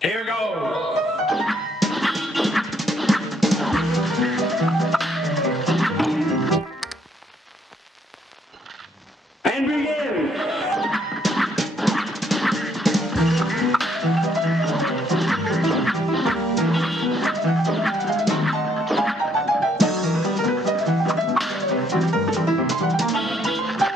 Here goes.